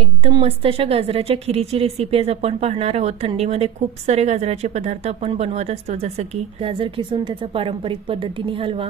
एकदम मस्त अशा गाजराच्या खिरीची रेसिपी आज आपण पाहणार आहोत. थंडीमध्ये खूप सारे गाजराचे पदार्थ आपण बनवत असतो जसं की गाजर खिसून त्याचा पारंपरिक पद्धतीने हलवा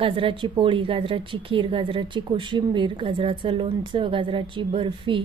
गाजराची पोळी गाजराची खीर गाजराची कोशिंबीर गाजराचं लोणचं गाजराची बर्फी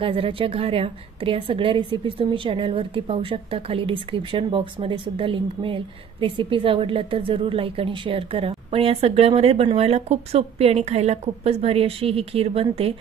गाजराच्या घाऱ्या. तर या सगळ्या रेसिपीज तुम्ही चॅनलवरती पाहू शकता. खाली डिस्क्रिप्शन बॉक्समध्ये सुद्धा लिंक मिळेल. रेसिपीज आवडल्या तर जरूर लाईक आणि शेअर करा. पण या सगळ्यामध्ये बनवायला खूप सोपी आणि खायला खूपच भारी अशी ही खीर बनते.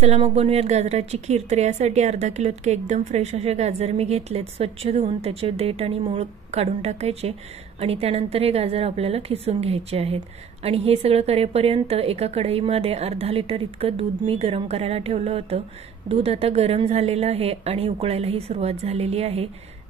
चला मग बनवूयात गाजराची खीर. तर यासाठी अर्धा किलो इतके एकदम फ्रेश असे गाजर मी घेतलेत. स्वच्छ धुवून त्याचे देठ आणि मूळ काढून टाकायचे आणि त्यानंतर हे गाजर आपल्याला खिसून घ्यायचे आहेत. आणि हे सगळं करेपर्यंत एका कढईमध्ये अर्धा लिटर इतकं दूध मी गरम करायला ठेवलं होतं. दूध आता गरम झालेलं आहे आणि उकळायलाही सुरुवात झालेली आहे.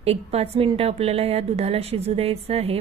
एक पाच मिनटं आपल्याला या दुधाला शिजू द्यायचं आहे.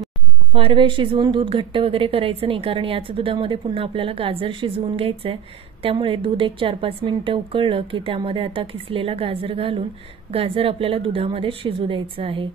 फार वेळ शिजवून दूध घट्ट वगैरे करायचं नाही कारण याच दुधामध्ये पुन्हा आपल्याला गाजर शिजवून घ्यायचं आहे त्यामुळे दूध एक चार पाच मिनटं उकळलं की त्यामध्ये आता खिसलेला गाजर घालून गाजर आपल्याला दुधामध्ये शिजू द्यायचं आहे.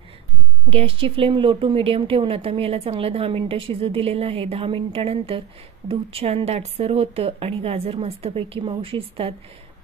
गॅसची फ्लेम लो टू मिडियम ठेवून आता मी याला चांगलं दहा मिनटं शिजू दिलेलं आहे. दहा मिनिटानंतर दूध छान दाटसर होतं आणि गाजर मस्तपैकी मऊ शिजतात.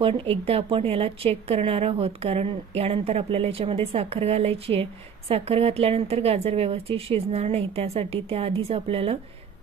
पण एकदा आपण याला चेक करणार आहोत. कारण यानंतर आपल्याला याच्यामध्ये साखर घालायची आहे. साखर घातल्यानंतर गाजर व्यवस्थित शिजणार नाही. त्यासाठी त्याआधीच आपल्याला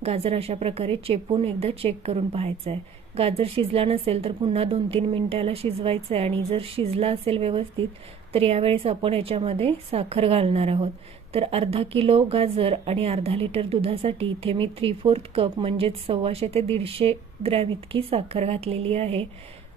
गाजर अशा प्रकारे चेपून एकदा चेक करून पाहायचं आहे. गाजर शिजला नसेल तर पुन्हा दोन तीन मिनिटाला शिजवायचं आहे. आणि जर शिजला असेल व्यवस्थित तर यावेळेस आपण याच्यामध्ये साखर घालणार आहोत. तर अर्धा किलो गाजर आणि अर्धा लिटर दुधासाठी इथे मी थ्री फोर्थ कप म्हणजेच सव्वाशे ते दीडशे ग्रॅम इतकी साखर घातलेली आहे.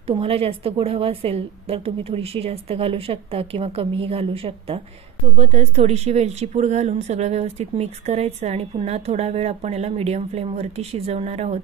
तुम्हाला जास्त गोड हवा असेल तर तुम्ही थोडीशी जास्त घालू शकता किंवा कमीही घालू शकता. सोबतच थोडीशी वेलची पूड घालून सगळं व्यवस्थित मिक्स करायचं आणि पुन्हा थोडा वेळ आपण याला मीडियम फ्लेमवरती शिजवणार आहोत.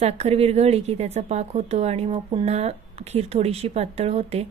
साखर विरघळली की त्याचा पाक होतो आणि मग पुन्हा खीर थोडीशी पातळ होते.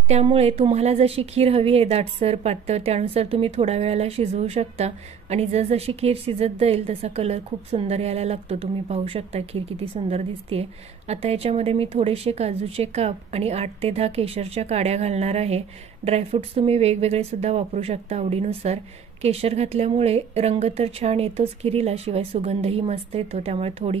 त्यामुळे तुम्हाला जशी खीर हवी आहे दाटसर पातळ त्यानुसार तुम्ही थोड्या वेळाला शिजवू शकता. आणि जसजशी खीर शिजत जाईल तसा कलर खूप सुंदर यायला लागतो. तुम्ही पाहू शकता खीर किती सुंदर दिसते आता याच्यामध्ये मी थोडेसे काजूचे काप आणि आठ ते दहा केशरच्या काड्या घालणार आहे. ड्रायफ्रुट्स तुम्ही वेगवेगळे सुद्धा वापरू शकता आवडीनुसार. केशर घातल्यामुळे रंग तर छान येतोच खिरीला शिवाय सुगंधही मस्त येतो. त्यामुळे थोडी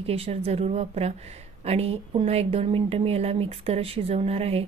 केशर जरूर वापरा. आणि पुन्हा एक दोन मिनटं मी याला मिक्स करत शिजवणार आहे.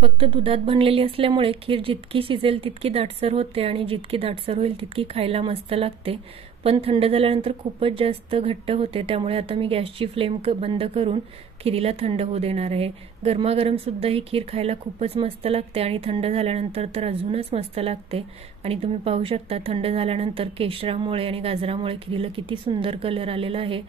फक्त दुधात बनलेली असल्यामुळे खीर जितकी शिजेल तितकी दाटसर होते आणि जितकी दाटसर होईल तितकी खायला मस्त लागते. पण थंड झाल्यानंतर खूपच जास्त घट्ट होते त्यामुळे आता मी गॅसची फ्लेम क बंद करून खिरीला थंड होऊ देणार आहे. गरमागरम सुद्धा ही खीर खायला खूपच मस्त लागते आणि थंड झाल्यानंतर तर अजूनच मस्त लागते. आणि तुम्ही पाहू शकता थंड झाल्यानंतर केशरामुळे आणि गाजरामुळे खिरीला किती सुंदर कलर आलेला आहे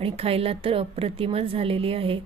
आणि खायला तर अप्रतिमच झालेली आहे.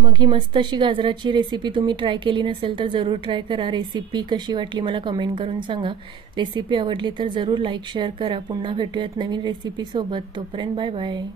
मग ही मस्त अशी गाजराची रेसिपी तुम्ही ट्राय केली नसेल तर जरूर ट्राय करा. रेसिपी कशी वाटली मला कमेंट करून सांगा. रेसिपी आवडली तर जरूर लाईक शेअर करा. पुन्हा भेटूयात नवीन रेसिपीसोबत तोपर्यंत बाय बाय